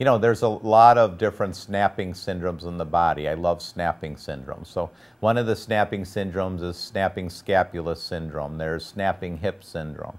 You know, there's a lot of different snapping syndromes in the body. I love snapping syndromes. So one of the snapping syndromes is snapping scapula syndrome. There's snapping hip syndrome.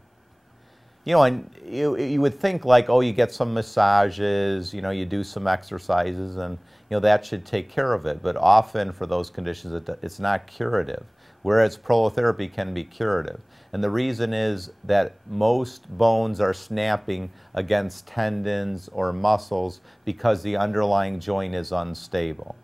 You know, and you, you would think like, oh, you get some massages, you know, you do some exercises, and, you know, that should take care of it. But often for those conditions, it, it's not curative, whereas prolotherapy can be curative. And the reason is that most bones are snapping against tendons or muscles because the underlying joint is unstable.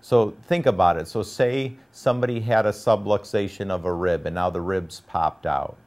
So think about it. So say somebody had a subluxation of a rib and now the rib's popped out.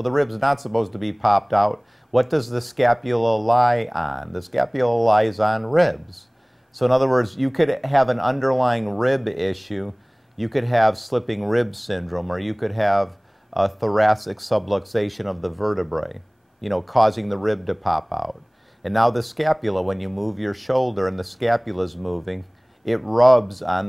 Well, the rib's not supposed to be popped out. What does the scapula lie on? The scapula lies on ribs. So in other words, you could have an underlying rib issue. You could have slipping rib syndrome or you could have a thoracic subluxation of the vertebrae, you know, causing the rib to pop out. And now the scapula, when you move your shoulder and the scapula is moving, it rubs on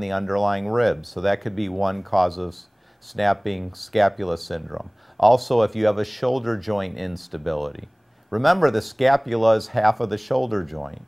the underlying ribs. So that could be one cause of snapping scapula syndrome. Also, if you have a shoulder joint instability. Remember, the scapula is half of the shoulder joint.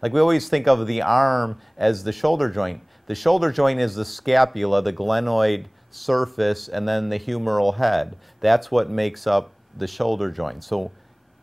Like we always think of the arm as the shoulder joint. The shoulder joint is the scapula, the glenoid surface, and then the humeral head. That's what makes up the shoulder joint. So,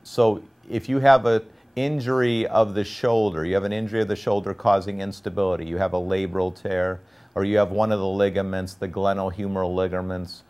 so if you have an injury of the shoulder, you have an injury of the shoulder causing instability, you have a labral tear, or you have one of the ligaments, the glenohumeral ligaments,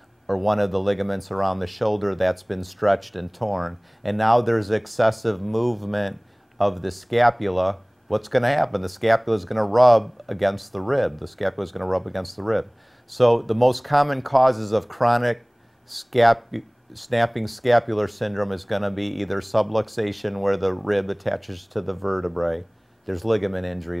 or one of the ligaments around the shoulder that's been stretched and torn, and now there's excessive movement of the scapula, what's going to happen? The scapula is going to rub against the rib. The scapula is going to rub against the rib. So the most common causes of chronic scap snapping scapular syndrome is going to be either subluxation where the rib attaches to the vertebrae, there's ligament injury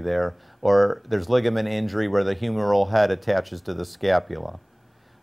there, or there's ligament injury where the humeral head attaches to the scapula.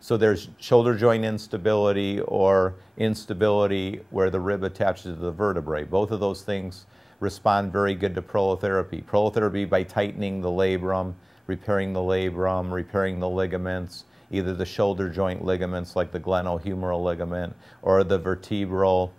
So there's shoulder joint instability or instability where the rib attaches to the vertebrae. Both of those things respond very good to prolotherapy. Prolotherapy by tightening the labrum repairing the labrum, repairing the ligaments, either the shoulder joint ligaments like the glenohumeral ligament or the vertebral,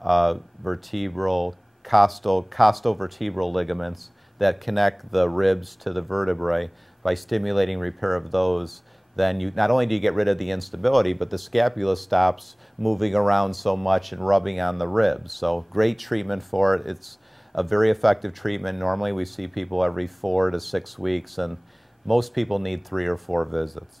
uh, vertebral, costal, costovertebral ligaments that connect the ribs to the vertebrae by stimulating repair of those then you not only do you get rid of the instability, but the scapula stops moving around so much and rubbing on the ribs. So great treatment for it. It's a very effective treatment. Normally we see people every four to six weeks, and most people need three or four visits.